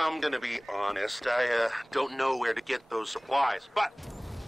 I'm gonna be honest. I uh, don't know where to get those supplies, but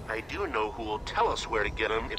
I do know who will tell us where to get them. If...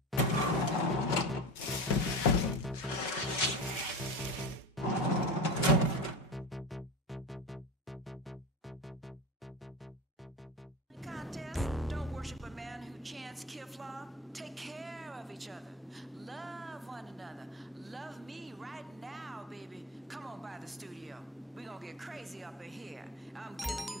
Kiflar, take care of each other. Love one another. Love me right now, baby. Come on by the studio. We're gonna get crazy up in here. I'm giving you.